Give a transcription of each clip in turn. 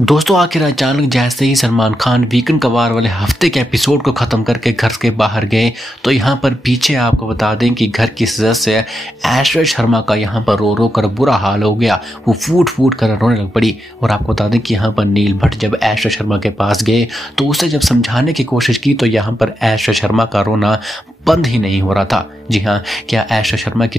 दोस्तों, आखिर अचानक जैसे ही सलमान खान वीकेंड कवार वाले हफ़्ते के एपिसोड को ख़त्म करके घर के बाहर गए तो यहाँ पर पीछे आपको बता दें कि घर की सदस्य ऐश्वर्य शर्मा का यहाँ पर रो रो कर बुरा हाल हो गया। वो फूट फूट कर रोने लग पड़ी और आपको बता दें कि यहाँ पर नील भट्ट जब ऐश्वर्य शर्मा के पास गए तो उसे जब समझाने की कोशिश की तो यहाँ पर ऐश्वर्य शर्मा का रोना बंद ही नहीं हो रहा था। जी हाँ क्या ऐशा शर्मा की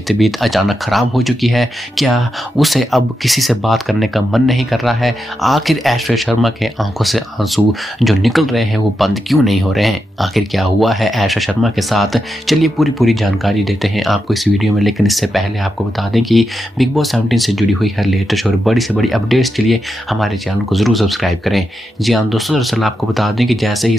तबीयत अचानक खराब हो चुकी है? क्या उसे अब किसी से बात करने का मन नहीं कर रहा है? आखिर ऐश्वर्य शर्मा के आँखों से आँसू जो निकल रहे हैं, वो बंद क्यों नहीं हो रहे हैं? आखिर क्या हुआ है ऐशा शर्मा के साथ? चलिए पूरी पूरी जानकारी देते हैं आपको इस वीडियो में, लेकिन इससे पहले आपको बता दें कि बिग बॉस सेवनटीन से जुड़ी हुई हर लेटेस्ट और बड़ी से बड़ी अपडेट्स के लिए हमारे चैनल को ज़रूर सब्सक्राइब करें। जी हाँ दोस्तों, दरअसल आपको बता दें कि जैसे ही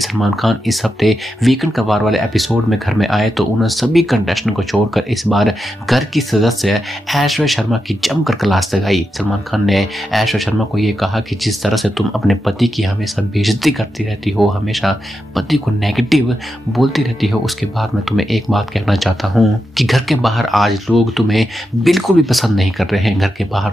सलमान खान इस हफ़्ते वीकेंड कवार वाले एपिसोड में घर में आए तो उन्होंने सभी कंटेस्टेंट को छोड़कर इस बार घर की सदस्य ऐश्वर्य शर्मा की जमकर क्लास लगाई सलमान खान ने ऐश्वर्य शर्मा को यह कहा कि जिस तरह से तुम अपने पति की हमेशा बेइज्जती करती रहती हो, हमेशा पति को नेगेटिव बोलती रहती हो, उसके बाद मैं तुम्हें एक बात कहना चाहता हूँ कि घर के बाहर आज लोग तुम्हें बिल्कुल भी पसंद नहीं कर रहे हैं। घर के बाहर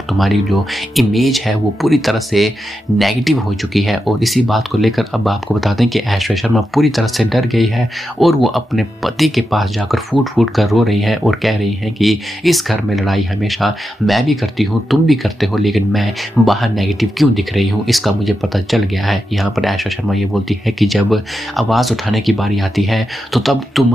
तुम्हारी जो इमेज है, वो पूरी तरह से नेगेटिव हो चुकी है। और इसी बात को लेकर अब आपको बता दें कि ऐश्वर्य शर्मा पूरी तरह से डर गई है और वो अपने पति के पास जाकर फूट फूट कर रो रही है और कह रही है कि इस घर में लड़ाई हमेशा मैं भी करती हूँ, तुम भी करते हो, लेकिन मैं बाहर नेगेटिव क्यों दिख रही हूँ? इसका मुझे पता चल गया है। यहाँ पर ऐशा शर्मा ये बोलती है कि जब आवाज़ उठाने की बारी आती है तो तब तुम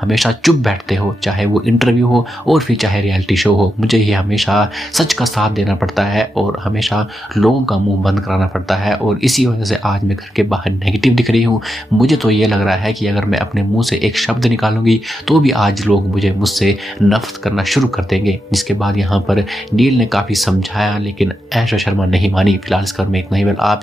हमेशा चुप बैठते हो, चाहे वो इंटरव्यू हो और फिर चाहे रियलिटी शो हो। मुझे ये हमेशा सच का साथ देना पड़ता है और हमेशा लोगों का मुँह बंद कराना पड़ता है और इसी वजह से आज मैं घर के बाहर नेगेटिव दिख रही हूँ। मुझे तो ये लग रहा है कि अगर मैं अपने मुँह से एक शब्द निकालूँगी तो भी आज लोग मुझे मुझसे नफरत करना शुरू कर देंगे। जिसके बाद यहाँ पर नील ने काफ़ी समझाया, लेकिन ऐशा शर्मा नहीं मानी। फ़िलहाल इस में इतना ही। बल आप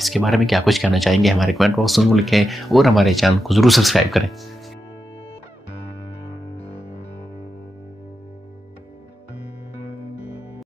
इसके बारे में क्या कुछ कहना चाहेंगे? हमारे कमेंट बॉक्स में लिखें और हमारे चैनल को ज़रूर सब्सक्राइब करें।